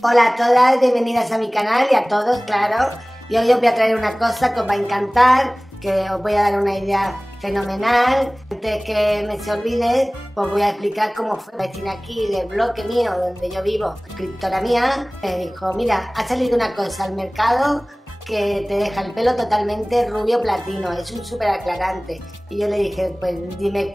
Hola a todas, bienvenidas a mi canal y a todos, claro. Y hoy os voy a traer una cosa que os va a encantar, que os voy a dar una idea fenomenal. Antes que me se olvide, os voy a explicar cómo fue vecina aquí del bloque mío, donde yo vivo, escritora mía, me dijo, mira, ha salido una cosa al mercado que te deja el pelo totalmente rubio platino, es un súper aclarante. Y yo le dije, pues dime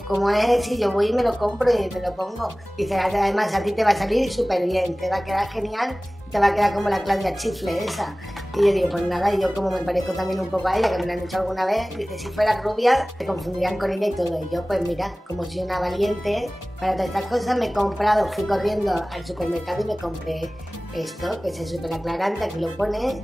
cómo es y yo voy y me lo compro y me lo pongo. Y dice, además a ti te va a salir súper bien, te va a quedar genial, te va a quedar como la Claudia Chifle esa. Y yo digo, pues nada, y yo como me parezco también un poco a ella, que me lo han dicho alguna vez, dice, si fuera rubia, te confundirían con ella y todo. Y yo, pues mira, como soy una valiente para todas estas cosas, me he comprado, fui corriendo al supermercado y me compré esto, que es el super aclarante, aquí lo pone,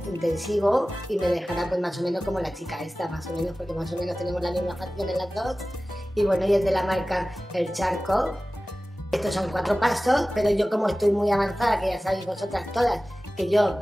intensivo, y me dejará pues más o menos como la chica esta, más o menos, porque más o menos tenemos la misma facción en las dos. Y bueno, y es de la marca El Charco. Estos son cuatro pasos, pero yo como estoy muy avanzada, que ya sabéis vosotras todas, que yo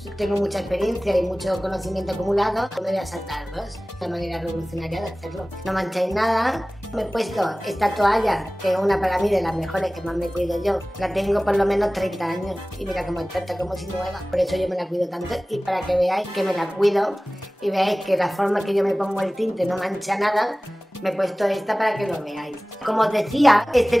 tengo mucha experiencia y mucho conocimiento acumulado, me voy a saltarlos. La manera revolucionaria de hacerlo. No mancháis nada. Me he puesto esta toalla, que es una para mí de las mejores que más me cuido yo. La tengo por lo menos 30 años y mira cómo está como si nueva. Por eso yo me la cuido tanto y para que veáis que me la cuido y veáis que la forma que yo me pongo el tinte no mancha nada, me he puesto esta para que lo veáis. Como os decía, este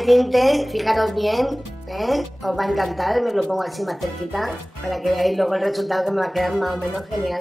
tinte, fijaros bien, ¿eh? os va a encantar, me lo pongo así más cerquita para que veáis luego el resultado que me va a quedar más o menos genial.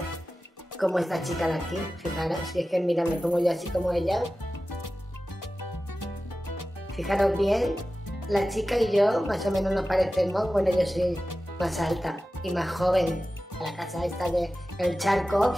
Como esta chica de aquí, fijaros, si es que mira, me pongo yo así como ella. Fijaros bien, la chica y yo más o menos nos parecemos, bueno yo soy más alta y más joven. La casa esta de El Charco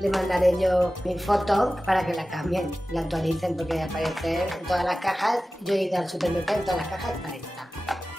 le mandaré yo mi foto para que la cambien, la actualicen, porque aparecer en todas las cajas, yo he ido al supermercado, en todas las cajas está esta.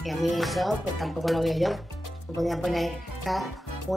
Y a mí eso, pues tampoco lo veo yo. Me podía poner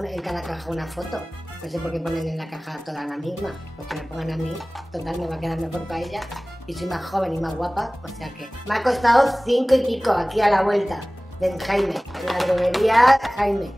en cada caja una foto. No sé por qué ponen en la caja toda la misma, pues que me pongan a mí, total me va a quedar mejor para ella. Y soy más joven y más guapa, o sea que me ha costado cinco y pico aquí a la vuelta de Jaime, en la droguería Jaime.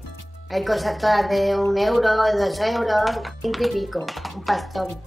Hay cosas todas de un euro, dos euros, cinco y pico, un pastón.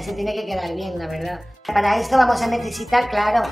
Se tiene que quedar bien, la verdad. Para esto vamos a necesitar, claro,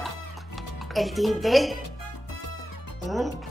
el tinte.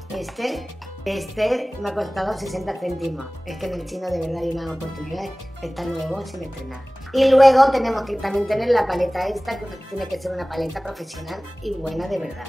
Este, este me ha costado 60 céntimos. Es que en el chino de verdad hay una oportunidad. Está nuevo sin estrenar. Y luego tenemos que también tener la paleta esta, que tiene que ser una paleta profesional y buena de verdad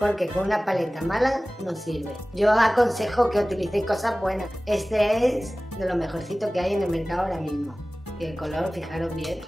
porque con una paleta mala no sirve. Yo aconsejo que utilicéis cosas buenas. Este es de lo mejorcito que hay en el mercado ahora mismo. Y el color, fijaros bien.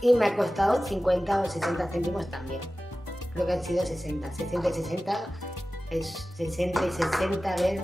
Y me ha costado 50 o 60 céntimos también. Creo que han sido 60. 60 y 60 es 60 y 60, a ver,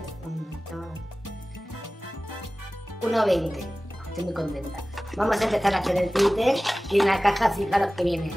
1,20. Estoy muy contenta. Vamos a empezar a hacer el tinte y en la caja fijaros que viene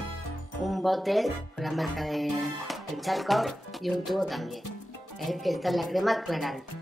un bote con la marca de el charco y un tubo también. Es que está en la crema aclarante.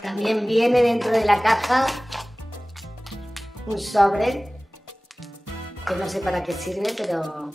También viene dentro de la caja un sobre que no sé para qué sirve, pero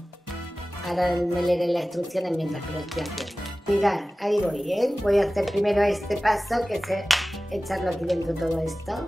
ahora me leeré las instrucciones mientras que lo estoy haciendo. Mirad, ahí voy, ¿eh? Voy a hacer primero este paso, que es echarlo aquí dentro todo esto.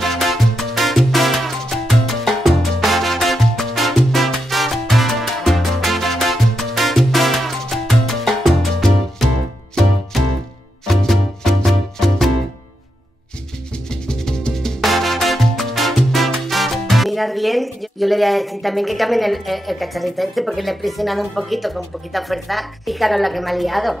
Bien, yo, le voy a decir también que cambien el, cacharrito este porque le he presionado un poquito, con poquita fuerza. Fijaros la que me ha liado.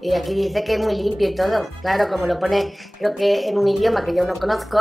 Y aquí dice que es muy limpio y todo. Claro, como lo pone, creo que en un idioma que yo no conozco,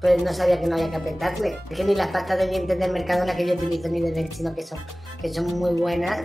pues no sabía que no había que apretarle. Es que ni las pastas de dientes del mercado la que yo utilizo ni de sino que son, que son muy buenas.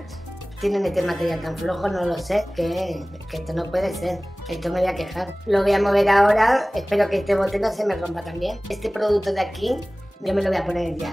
Tienen este material tan flojo, no lo sé, que, que esto no puede ser. Esto me voy a quejar. Lo voy a mover ahora, espero que este bote no se me rompa también. Este producto de aquí yo me lo voy a poner ya.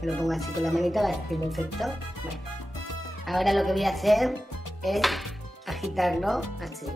Me lo pongo así con la manita, va a ser perfecto. Bueno, ahora lo que voy a hacer es agitarlo así.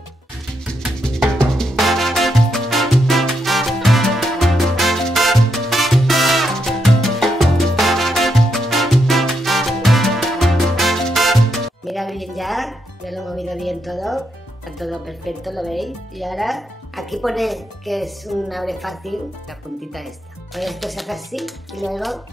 Mira bien ya, ya lo he movido bien todo, está todo perfecto, ¿lo veis? Y ahora aquí pone que es un abre fácil, la puntita esta. Esto se hace así y luego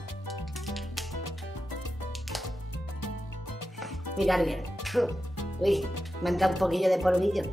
mirar bien. Uy, entrado un poquillo de polvillo.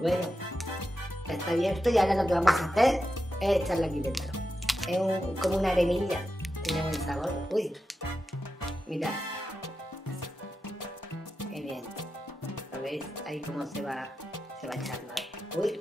Bueno, está abierto y ahora lo que vamos a hacer es echarlo aquí dentro. Es como una arenilla, tiene buen sabor. Uy, mirad. Qué bien. ¿Lo veis? Ahí cómo se va, se va echando. Uy.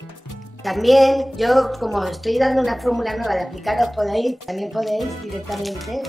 También yo, como estoy dando una fórmula nueva de aplicar, os podéis, también podéis directamente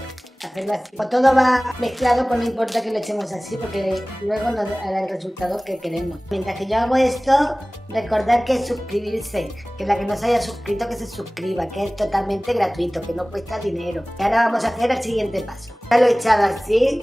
hacerlo así. Como todo va mezclado, pues no importa que lo echemos así, porque luego nos dará el resultado que queremos. Mientras que yo hago esto, recordar que suscribirse, que la que no se haya suscrito, que se suscriba, que es totalmente gratuito, que no cuesta dinero. Y ahora vamos a hacer el siguiente paso. Ya lo he echado así,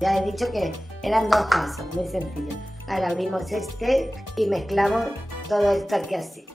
ya he dicho que eran dos pasos, muy sencillo. Ahora abrimos este y mezclamos todo esto aquí así.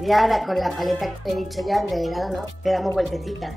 Y ahora con la paleta que he dicho ya de helado, ¿no? Le damos vueltecitas.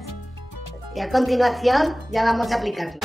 Y a continuación ya vamos a aplicarlo.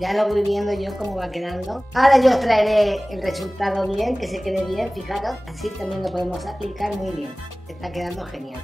Ya lo voy viendo yo cómo va quedando. Ahora yo os traeré el resultado bien, que se quede bien, fijaros. Así también lo podemos aplicar muy bien. Está quedando genial.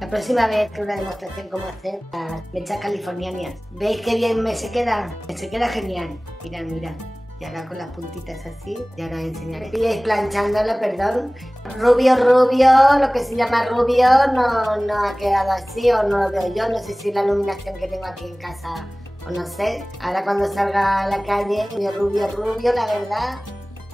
La próxima vez que una demostración cómo hacer las mechas californianas. ¿Veis qué bien me se queda? Me se queda genial. Mirad, mirad. Y ahora con las puntitas así, ya os enseñaré. Y planchándolo, perdón. Rubio, rubio, lo que se llama rubio, no, no ha quedado así o no lo veo yo. No sé si la iluminación que tengo aquí en casa o no sé. Ahora cuando salga a la calle, rubio, rubio, la verdad,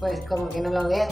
pues como que no lo veo.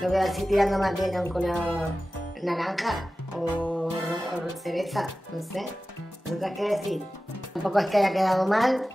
Lo veo así tirando más bien a un color naranja o, cereza, no sé. ¿Vosotras qué decir? Tampoco es que haya quedado mal,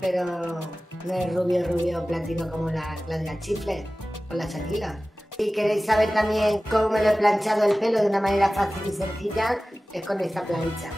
pero no es rubio, rubio, platino como la, la chifle o la Shakira. Si queréis saber también cómo me lo he planchado el pelo de una manera fácil y sencilla, es con esta plancha.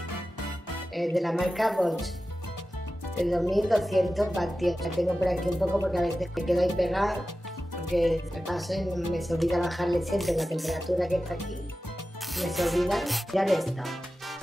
Es de la marca Bosch, de 2200 vatios. La tengo por aquí un poco porque a veces me quedo ahí pegada, porque me paso me se olvida bajarle siempre la temperatura que está aquí me se olvida, ya listo.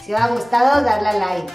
Si os ha gustado, darle a like.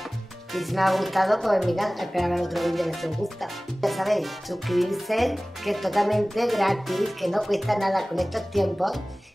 Y si no ha gustado, pues mirad, esperar otro vídeo que os gusta. Ya sabéis, suscribirse, que es totalmente gratis, que no cuesta nada con estos tiempos,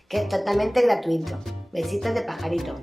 que es totalmente gratuito. Besitos de pajarito.